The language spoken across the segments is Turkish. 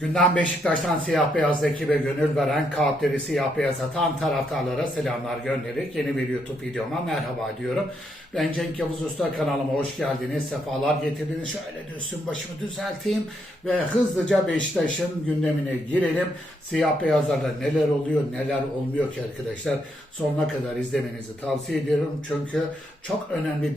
Gündem Beşiktaş'tan siyah beyaz ekibe gönül veren, kalpleri siyah beyaz atan taraftarlara selamlar göndererek yeni bir YouTube videoma merhaba diyorum. Ben Cenk Yavuz Usta kanalıma hoş geldiniz, sefalar getirdiniz. Şöyle de üstüm başımı düzelteyim ve hızlıca Beşiktaş'ın gündemine girelim. Siyah beyazlarda neler oluyor, neler olmuyor ki arkadaşlar. Sonuna kadar izlemenizi tavsiye ediyorum. Çünkü çok önemli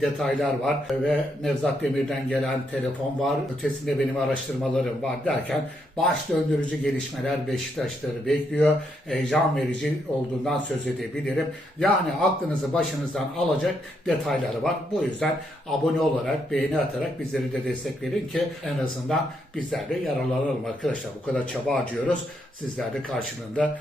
detaylar var ve Nevzat Demir'den gelen telefon var. Ötesinde benim araştırmalarım var derken baş döndürücü gelişmeler Beşiktaşları bekliyor. Heyecan verici olduğundan söz edebilirim. Yani aklınızı başınızdan alacak detayları var. Bu yüzden abone olarak, beğeni atarak bizleri de destek verin ki en azından bizler de yararlanalım arkadaşlar. Bu kadar çaba harcıyoruz. Sizler de karşılığında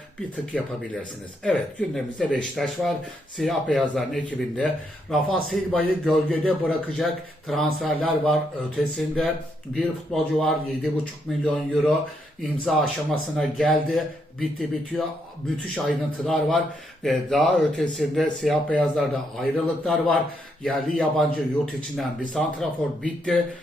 bir tık yapabilirsiniz. Evet gündemimizde Beşiktaş var. Siyah beyazların ekibinde Rafa Silva'yı gölgede bırakacak transferler var. Ötesinde bir futbolcu var 7,5 milyon euro imza aşamasına geldi. Bitti bitiyor. Müthiş ayrıntılar var ve daha ötesinde siyah beyazlarda ayrılıklar var. Yerli yabancı yurt içinden bir santrafor bitti.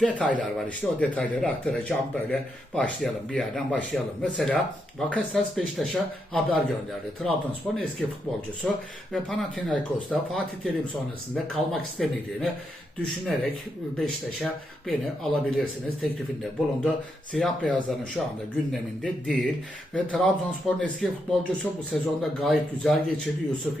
Detaylar var işte o detayları aktaracağım böyle başlayalım bir yerden başlayalım. Mesela Bakasetas Beşiktaş'a haber gönderdi. Trabzonspor'un eski futbolcusu ve Panathinaikos'ta Fatih Terim sonrasında kalmak istemediğini düşünerek Beşiktaş'a beni alabilirsiniz teklifinde bulundu. Siyah beyazların şu anda gündeminde değil ve Trabzonspor'un eski futbolcusu bu sezonda gayet güzel geçirdi Yusuf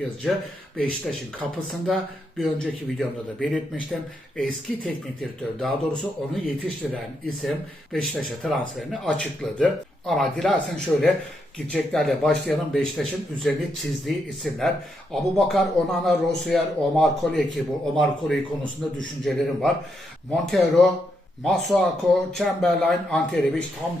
Yazıcı Beşiktaş'ın kapısında bir önceki videomda da belirtmiştim. Eski teknik direktör daha doğrusu onu yetiştiren isim Beşiktaş'a transferini açıkladı. Ama dilersen şöyle gideceklerle başlayalım. Beşiktaş'ın üzerine çizdiği isimler. Abu Bakar, Onana, Rosier, Omar Kole ki bu Omar Kole konusunda düşüncelerim var. Montero, Masuako, Chamberlain, Ante Rebic tam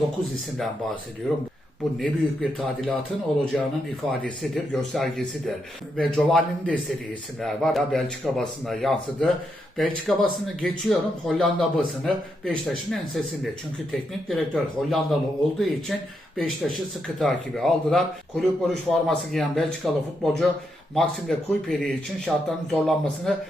9 isimden bahsediyorum. Bu ne büyük bir tadilatın olacağının ifadesidir, göstergesidir. Ve Giovanni'nin de istediği isimler var. Ya Belçika basına yansıdı. Belçika basını geçiyorum. Hollanda basını Beşiktaş'ın ensesinde. Çünkü teknik direktör Hollandalı olduğu için Beşiktaş'ı sıkı takibi aldılar. Kulüp vuruş forması giyen Belçikalı futbolcu Maxim de Kuyperi için şartların zorlanmasını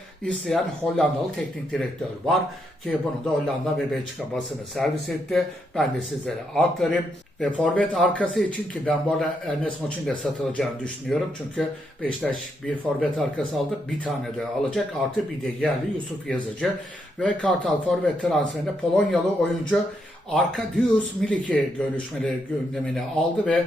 isteyen Hollandalı teknik direktör var. Ki bunu da Hollanda ve Belçika basını servis etti. Ben de sizlere aktarayım. Ve forvet arkası için ki ben bu arada Ernest Moç'un da satılacağını düşünüyorum. Çünkü Beşiktaş bir forvet arkası aldı. Bir tane daha alacak. Artı bir de yerli Yusuf Yazıcı. Ve Kartal forvet transferinde Polonyalı oyuncu Arkadiusz Milik'i görüşmeleri gündemine aldı ve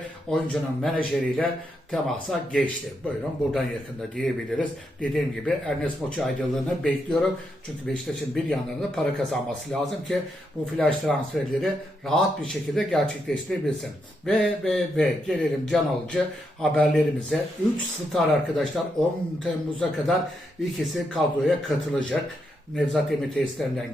oyuncunun menajeriyle temasa geçti. Buyurun buradan yakında diyebiliriz. Dediğim gibi Ernest Moçi ayrılığını bekliyorum. Çünkü Beşiktaş'ın bir yandan da para kazanması lazım ki bu flash transferleri rahat bir şekilde gerçekleştirebilsin. Ve ve ve gelelim can alıcı haberlerimize. 3 star arkadaşlar 10 Temmuz'a kadar ikisi kadroya katılacak. Nevzat Demir tesislerinden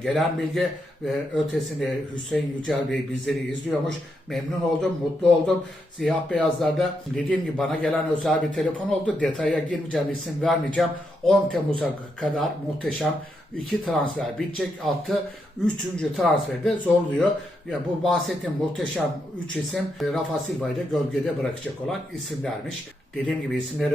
gelen bilgi ve ötesinde Hüseyin Yücel Bey bizleri izliyormuş. Memnun oldum, mutlu oldum. Siyah beyazlarda dediğim gibi bana gelen özel bir telefon oldu. Detaya girmeyeceğim, isim vermeyeceğim. 10 Temmuz'a kadar muhteşem iki transfer bitecek. Altı üçüncü transferi de zorluyor. Ya bu bahsettiğim muhteşem 3 isim Rafa Silva'yı da gölgede bırakacak olan isimlermiş. Dediğim gibi isimleri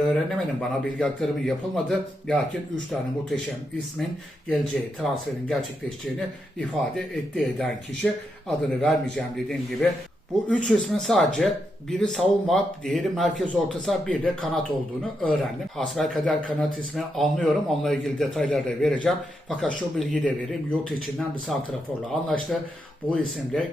öğrenemedim. Bana bilgi aktarımı yapılmadı. Lakin 3 tane muhteşem ismin geleceği, transferin gerçekleşeceğini ifade etti eden kişi. Adını vermeyeceğim dediğim gibi. Bu üç ismin sadece biri savunma, diğeri merkez ortası, bir de kanat olduğunu öğrendim. Hasbelkader kanat ismi anlıyorum. Onunla ilgili detayları da vereceğim. Fakat şu bilgiyi de vereyim. Yurt içinden bir santraforla anlaştı. Bu isimle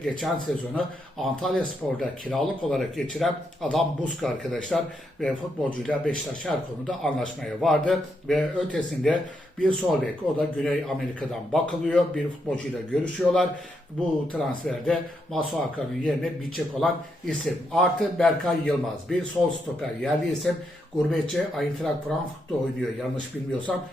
geçen sezonu Antalya Spor'da kiralık olarak geçiren adam Buska arkadaşlar ve futbolcuyla Beşiktaş her konuda anlaşmaya vardı ve ötesinde bir sol bek o da Güney Amerika'dan bakılıyor. Bir futbolcuyla görüşüyorlar. Bu transferde Masuaka'nın yerine bitecek olan isim. Artı Berkay Yılmaz bir sol stoper yerli isim. Gurbetçi Eintracht Frankfurt'ta oynuyor yanlış bilmiyorsam.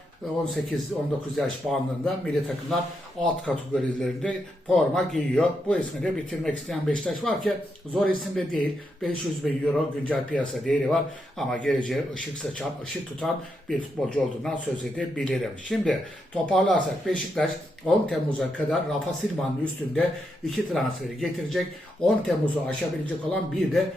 18-19 yaş bandında milli takımlar alt kategorilerinde forma giyiyor. Bu ismi de bitirmek isteyen Beşiktaş var ki zor isim de değil. 500 bin euro güncel piyasa değeri var ama geleceğe ışık saçan, ışık tutan bir futbolcu olduğundan söz edebilirim. Şimdi toparlarsak Beşiktaş 10 Temmuz'a kadar Rafa Silva'nın üstünde iki transferi getirecek. 10 Temmuz'u aşabilecek olan bir de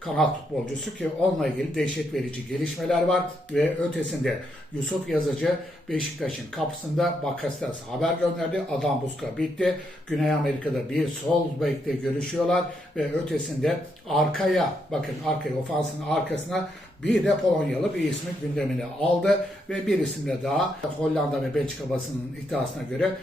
kanat futbolcusu ki onunla ilgili dehşet verici gelişmeler var ve ötesinde Yusuf Yazıcı Beşiktaş'ın kapısında Bakasetas haber gönderdi. Adam Bambuska bitti. Güney Amerika'da bir sol bekle görüşüyorlar ve ötesinde arkaya bakın arkaya ofansın arkasına bir de Polonyalı bir ismi gündemine aldı ve bir isimle daha Hollanda ve Belçika basının iddiasına göre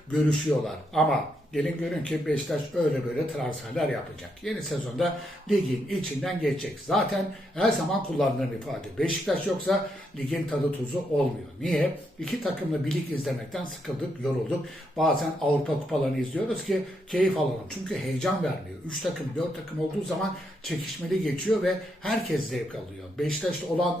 görüşüyorlar. Ama gelin görün ki Beşiktaş öyle böyle transferler yapacak. Yeni sezonda ligin içinden geçecek. Zaten her zaman kullandığım ifade. Beşiktaş yoksa ligin tadı tuzu olmuyor. Niye? İki takımlı bir lig izlemekten sıkıldık, yorulduk. Bazen Avrupa kupalarını izliyoruz ki keyif alalım. Çünkü heyecan vermiyor. Üç takım, dört takım olduğu zaman çekişmeli geçiyor ve herkes zevk alıyor. Beşiktaş'ta olan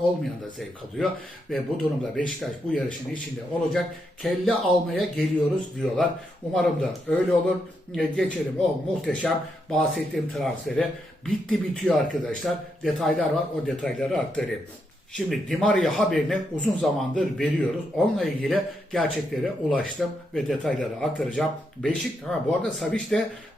olmayan da zevk alıyor ve bu durumda Beşiktaş bu yarışın içinde olacak. Kelle almaya geliyoruz diyorlar. Umarım da öyle olur. Geçelim o muhteşem bahsettiğim transfere. Bitti bitiyor arkadaşlar. Detaylar var. O detayları aktarayım. Şimdi Di Maria haberini uzun zamandır veriyoruz. Onunla ilgili gerçeklere ulaştım ve detayları aktaracağım. Beşik, ha bu arada Savic de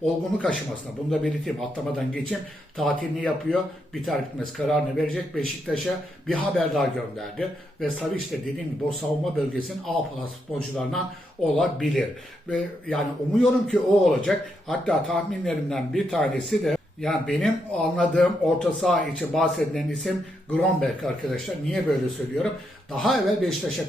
olgunluk aşamasında. Bunu da belirteyim, atlamadan geçeyim. Tatilini yapıyor, biter bitmez kararını verecek. Beşiktaş'a bir haber daha gönderdi. Ve Savic de dediğim gibi o savunma bölgesinin A plus futbolcularından olabilir. Ve yani umuyorum ki o olacak. Hatta tahminlerimden bir tanesi de yani benim anladığım orta saha için bahsedilen isim Gromberg arkadaşlar. Niye böyle söylüyorum? Daha evvel Beşiktaş'a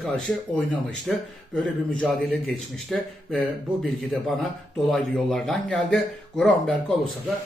karşı oynamıştı. Böyle bir mücadele geçmişti ve bu bilgi de bana dolaylı yollardan geldi. Gromberg olursa da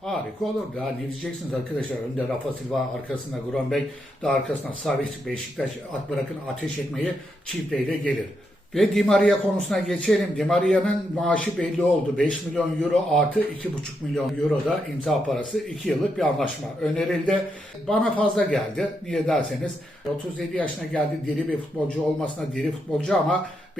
Harika olur. Daha ne diyeceksiniz arkadaşlar? Önde Rafa Silva, arkasında Gromberg, daha arkasında Savic, Beşiktaş at bırakın ateş etmeyi çifteyle gelir. Ve Di Maria konusuna geçelim. Di Maria'nın maaşı belli oldu. 5 milyon euro artı 2,5 milyon euro da imza parası 2 yıllık bir anlaşma önerildi. Bana fazla geldi. Niye derseniz 37 yaşına geldi diri bir futbolcu olmasına diri futbolcu ama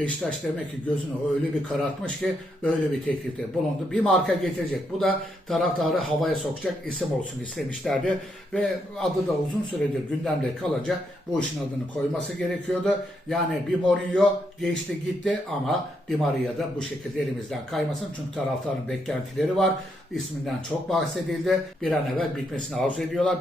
Beşiktaş demek ki gözünü öyle bir karartmış ki böyle bir teklifte bulundu. Bir marka getirecek. Bu da taraftarı havaya sokacak isim olsun istemişlerdi. Ve adı da uzun süredir gündemde kalınca bu işin adını koyması gerekiyordu. Yani bir Mourinho geçti gitti ama Di Maria da bu şekilde elimizden kaymasın. Çünkü taraftarın beklentileri var. İsminden çok bahsedildi. Bir an evvel bitmesini arzu ediyorlar.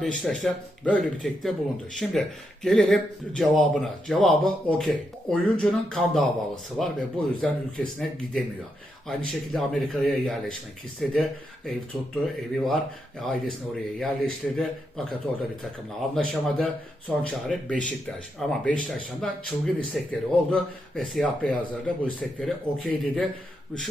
Beşiktaş'ta böyle bir teklifte bulundu. Şimdi gelelim cevabına. Cevabı okey. Oyuncunun kan davalısı var ve bu yüzden ülkesine gidemiyor. Aynı şekilde Amerika'ya yerleşmek istedi. Ev tuttu, evi var. E, ailesini oraya yerleştirdi. Fakat orada bir takımla anlaşamadı. Son çare Beşiktaş. Ama Beşiktaş'tan da çılgın istekleri oldu ve siyah beyazlar da bu istekleri okey dedi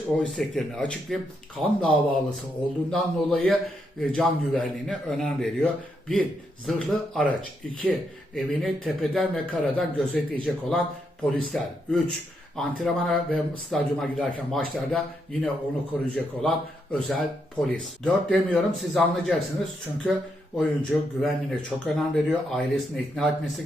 o isteklerini açıklayıp kan davalısı olduğundan dolayı e, can güvenliğine önem veriyor. Bir, zırhlı araç. iki evini tepeden ve karadan gözetleyecek olan polisler. Üç, antrenmana ve stadyuma giderken maçlarda yine onu koruyacak olan özel polis. Dört demiyorum siz anlayacaksınız çünkü oyuncu güvenliğine çok önem veriyor. Ailesini ikna etmesi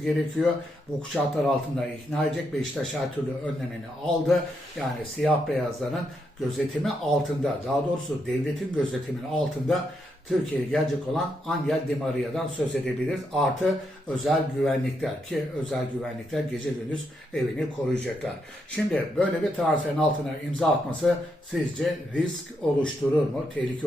gerekiyor. Bu şartlar altında ikna edecek. Beşiktaş her türlü önlemini aldı. Yani siyah beyazların gözetimi altında, daha doğrusu devletin gözetiminin altında Türkiye'ye gelecek olan Angel Di Maria'dan söz edebiliriz. Artı özel güvenlikler ki özel güvenlikler gece gündüz evini koruyacaklar. Şimdi böyle bir transferin altına imza atması sizce risk oluşturur mu? Tehlike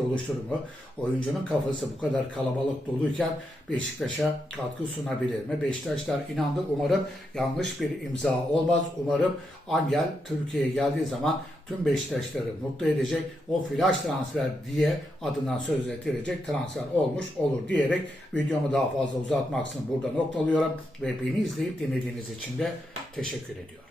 oluşturur mu? Oyuncunun kafası bu kadar kalabalık doluyken Beşiktaş'a katkı sunabilir mi? Beşiktaşlar inandı. Umarım yanlış bir imza olmaz. Umarım Angel Türkiye'ye geldiği zaman tüm Beşiktaşları mutlu edecek o flash transfer diye adından söz ettirecek transfer olmuş olur diyerek videomu daha fazla uzatmaksın burada noktalıyorum ve beni izleyip dinlediğiniz için de teşekkür ediyorum.